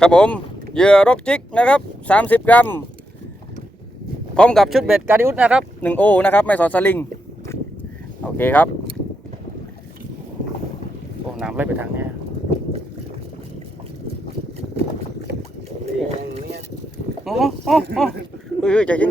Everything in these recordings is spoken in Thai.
ครับผมเหยื่อรกจิกนะครับ 30 กรัม พร้อมกับชุดเบ็ดการดิอุสนะครับ1โอนะครับ ไม่สอดสลิง โอเคครับ โอ้น้ำไหลไปทางเนี้ยโอ้โอ้โอ้เฮ้ยเฮ้ยใจเย็น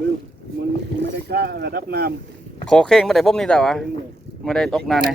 ลืมมันไม่ได้ค่าระดับน้ๆขอเข่งไม่ได้บ่มนี่แต่ำว่าเองเลยไม่ได้ตกนานเลย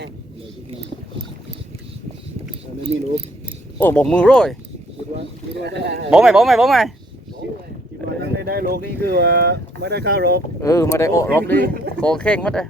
เลยไม่รู้โอ้บอกมือโร้ยคิดว่าคิดว่าถ้าบอก ไหมบอกไหมบอกไหมคิดว่าทั้งได้ได้โลกนี่คือว่าไม่ได้ค่ารบเออไม่ได้โอ้รอบดีขอเข่งมัดเลย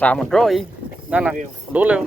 สามมันร้อยนั่นน่ะดูเร็ว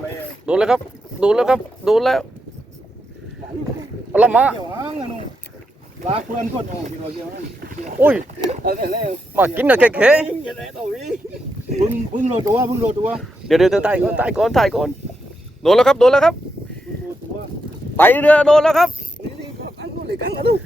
ดูแล้วครับ ดูแล้วครับ ดูแล้วเอาละมาเกี่ยวหางอะนุ่งลากเพื่อนคนโอ้คิดว่าเกี่ยวหางอุ้ยเอาแต่แล้วมากินหน่อยแก่ยังไงตัวนี้ พึ่งพึ่งโลตัวพึ่งโลตัวเดี๋ยวเดี๋ยวเดี๋ยวตายก่อนตายก่อนตายก่อนโดนแล้วครับโดนแล้วครับตัวไตเรือโดนแล้วครับเลยกังอเลย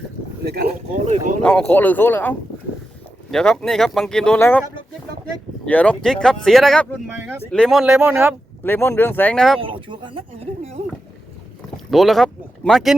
เลยโคเลยเอาเอาโคเลยโคเลยเอาเดี๋ยวครับนี่ครับบังกิมโดนแล้วครับรับเจ๊กรับเจ๊กเหยื่อรกจิกครับเสียนะครับเลมอนเลมอนครับเลมอนเรืองแสงนะครับโดนแล้วครับ มากิน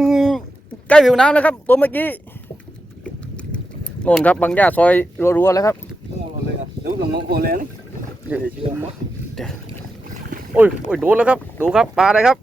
ใกล้ผิวน้ำแล้วครับตัวเมื่อกี้โน่นครับบางหญ้าซอยรัวๆแล้วครับ โอ้เราเลยอะเดี๋ยวลงมองโคเลยนะเดี๋ยวเชื่อมั้งโอ้ยโอ้ยโดนแล้วครับ ดูครับปลาอะไรครับ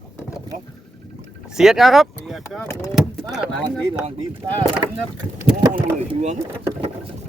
เสียดนะครับ เสียครับผมตาหลังครับลองดิตาหลังครับโอ้โหช่วง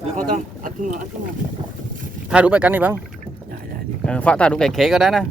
เดี๋ยวเขาต้องอัดขึ้นมาอัดขึ้นมาถ่ายรูปไปกันนี่บังได้ได้ดิเออฝากถ่ายรูปแก่ๆก็ได้นะ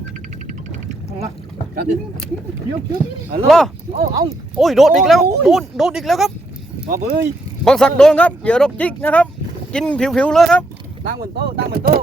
ครับดิเดี๋ยวเดี๋ยวฮัลโหลรอโอ้เอาโอ้ยโดดอีกแล้วโดนโดนอีกแล้วครับมาเบ้ยบางสักโดนครับเหยื่อรกจิกนะครับ กินผิวๆเลยครับ ตั้งบนโต๊ะตั้งบนโต๊ะ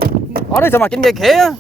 เอาได้สมัครกินแก่ๆอะ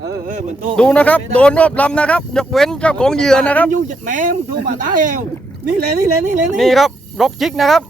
เออเออบนโต๊ะดูนะครับ โดนรอบลำนะครับ ยกเว้นเจ้าของเหยื่อนะครับยูจัดแม่มึงดูมาได้เอวนี่เลยนี่เลยนี่เลยนี่ครับรกจิกนะครับ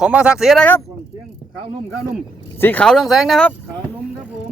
ของบางสักเสียนะครับฟังเสียงข้าวนุ่มข้าวนุ่มสีขาวเรืองแสงนะครับข้าวนุ่มครับผม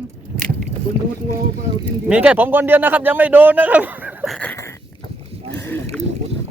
คุณดูตัวเรากินดีมีแค่ผมคนเดียวนะครับ ยังไม่โดนนะครับ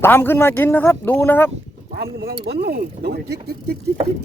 ตามขึ้นมากินนะครับ ดูนะครับตามมึงบนมึงดูจิกจิกจิกจิกจิก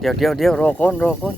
เดี๋ยวเดี๋ยวเดี๋ยวรอคนรอคน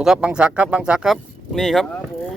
ดูครับบางสักครับบางสักครับ นี่ครับ ครับผม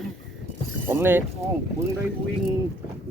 ผมนี่โอ้เพิ่งได้วิ่ง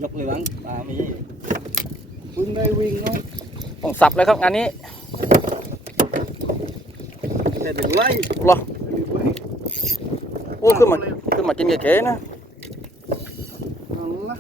ยกเลยบังตามีเพิ่งได้วิ่งเนาะต้องสับเลยครับงานนี้แต่ถึงไว้รอโอ้ขึ้นมาขึ้นมากินแก่ๆนะเอาละ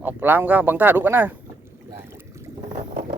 เอาปลามก็บางท่าดูกันนะ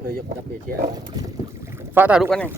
เลยยกจับเบียร์เชียฟ้าท่าดูกันนี่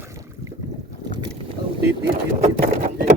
ติดติดติดติดตั้งเลย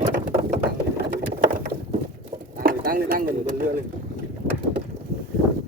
ตั้งเลยตั้งเลยบนเรือเลย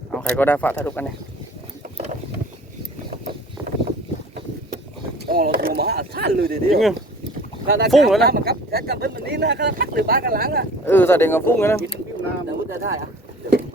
เอาใครก็ได้ฟ้าท่าดูกันเนี่อ๋อเราตัวมาอัดท่านเลยเดี๋ยวฟุ้งเลยนะมันครับแต่กับเป็นแบบนี้นะก็ทักหรือบ้ากันหลังอะเออแสดงกับฟุ้งเลยนะกินผิวน้ำแต่ว่าจะได้อะ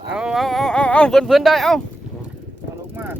เอาเอาเอาเอาเอาเพื่อนเพื่อนๆได้เอา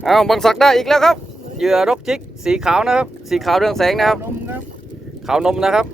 เอาบางสักได้อีกแล้วครับเหยื่อรกจิกสีขาวนะครับ สีขาวเรืองแสงนะครับ ขาวนมนะครับ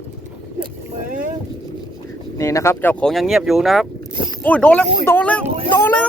แหมนี่นะครับเจ้าของยังเงียบอยู่นะครับอุ้ยโดนแล้วโดนแล้วโดนแล้ว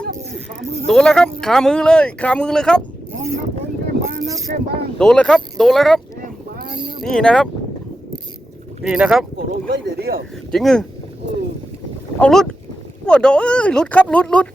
โดนแล้วครับขามือเลยขามือเลยครับมองครับผมแก้มบางครับแก้มบางโดนเลยครับโดนแล้วครับแก้มบางครับ นี่นะครับ นี่นะครับโอ้โหเยอะเดี๋ยวเดียวจริงเออเอาลุดว่าโดนเอ้ยลุดครับลุดลุด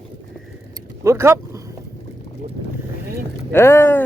ลุดครับ เออ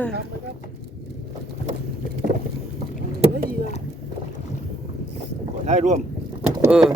ครับไปครับได้ร่วม เออ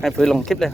ให้ฝืนลงคลิปเลย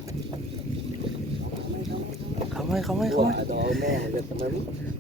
เขาไม่เขาไม่เขาไม่ดอกแม่เลยทำไม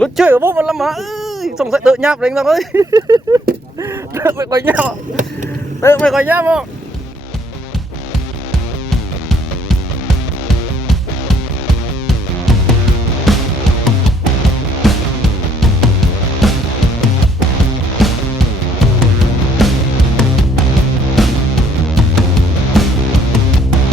ลุดเฉยกับพวกมันละหมาเอ้ยสงสัยเตอะหยาบเร่งจังเลยเตอะไม่ค่อยหยาบเตอะไม่ค่อยหยาบอะ